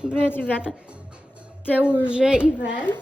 Привіт, ребята. Це вже івент.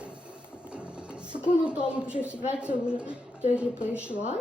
Секунду тому почався івент, це вже трохи пройшло.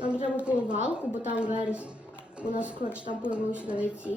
Нам треба поливалку, бо там верес у нас коротше там появився новий ці.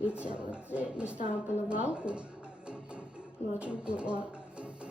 І це оце ми ставимо поливалку. О.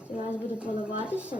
Зараз буде поливатися.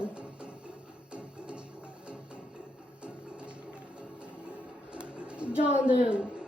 Джонден. Чи,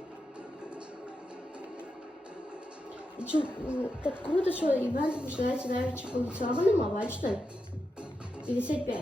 так круто, що івент починається навіть коли цього нема, бачите? 55.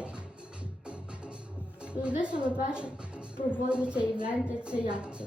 Ну, де саме перше проводяться івенти, це як це?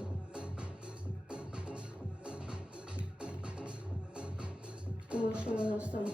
Тому що у нас там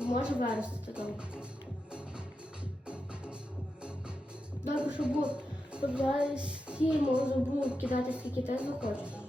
може вирости там. Добре, щоб був, щоб я стіль можна було кидати скільки ти захочеш.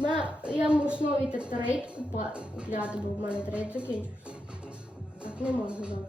На, я йти трейд купа- купляти, бо в мене трейд закінчився. Так не можна добре.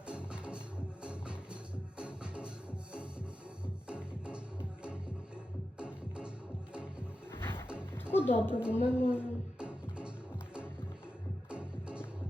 Таку добре, бо ми можемо.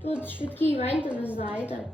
Тут швидкі івенти, ви знаєте.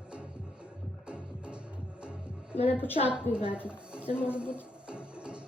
Ми на початку івенту. Це може бути.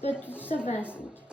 Тут все веснуть.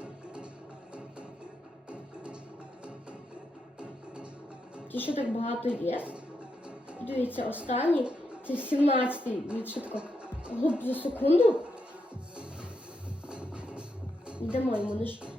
Ті, що так багато є. Дивіться, останній, це 17-й, він ще тако глуб за секунду. Йдемо йому не шкода.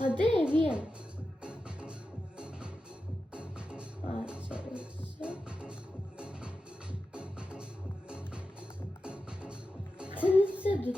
А де він?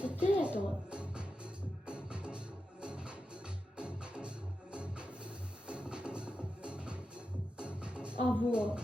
До этого. А во.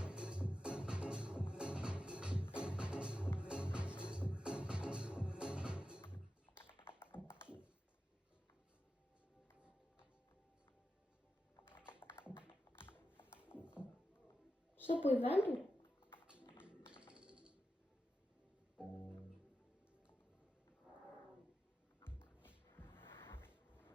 Все по івенту?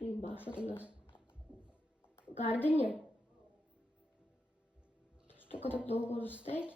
Ба, що там у нас? Гардені? Штука так довго ростить.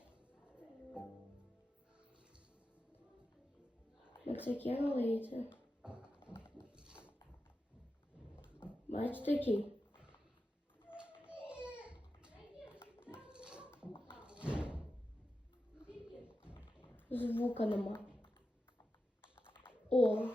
І це. Бачите який? Звука нема. О.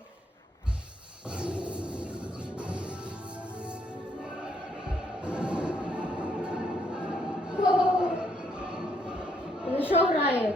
Ви що грає?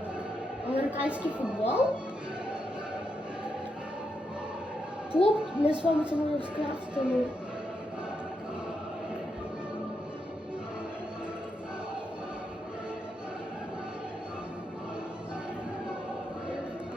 Американський футбол? Клуб, ми з вами скрафтити. Ну.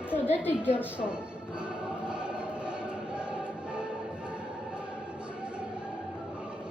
Що, де ти Гершон?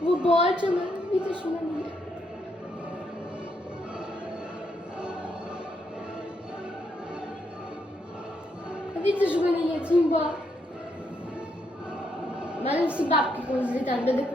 Ви бачили? Видиш? Видиш мене є цімба? У мене всі бабки коли злітають, мене,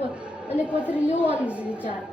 мене квадрильйони злітять.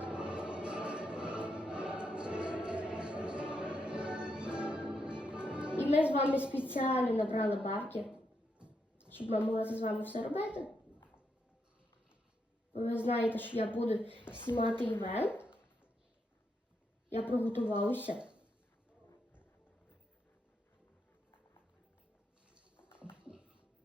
І ми з вами спеціально набрали бабки, щоб ми могли з вами все робити. Ви знаєте, що я буду знімати івент. Я приготувався.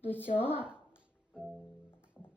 До цього.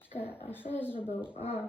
Чекай, а що я зробив? А.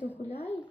Ти гуляй?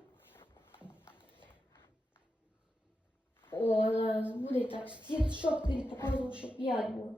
О, зараз буде так? Стіт, щоб він показував, що 5 було.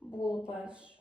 Було перше.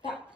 Так.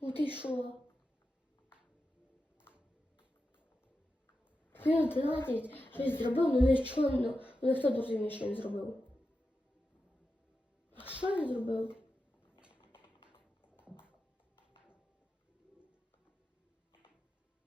Ну ти що? Він 11 щось зробив, ну нічого, ну ніхто не розуміє, що він зробив. А що він зробив?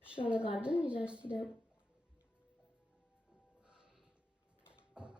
Що на гарден зараз йде?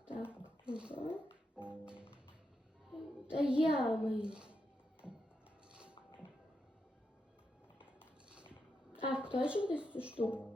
Так, ага. Та я мою. Так, хто ще десь цю штуку?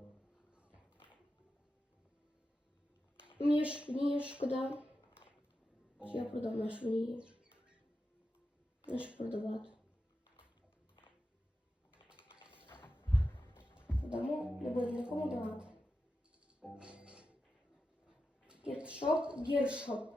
Мені ж, мені ж шкода. Що я продав нашу мені. Не ж продавати. Продамо, не буде нікому давати. Гіршоп, гіршоп.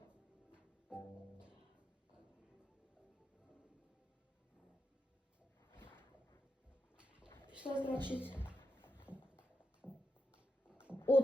Пішла, значить.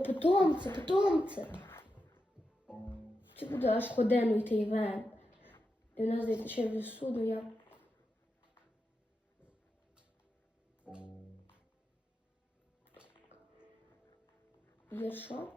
Питомце, питомце. Це буде аж ходену йти івент. І в нас здається ще в лісу, ну я. Є що?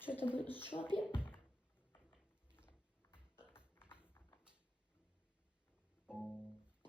Що там в шопі?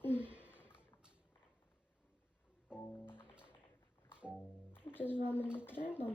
М. Це з вами не треба.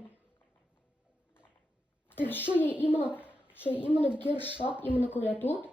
Так що я іменно, що іменно в гіршоп, іменно коли я тут?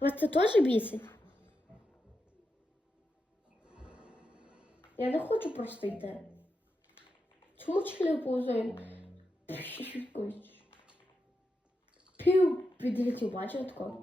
Вас це теж бісить? Я не хочу просто йти. Чому чхли повзають? Пів підлетів, бачив такого?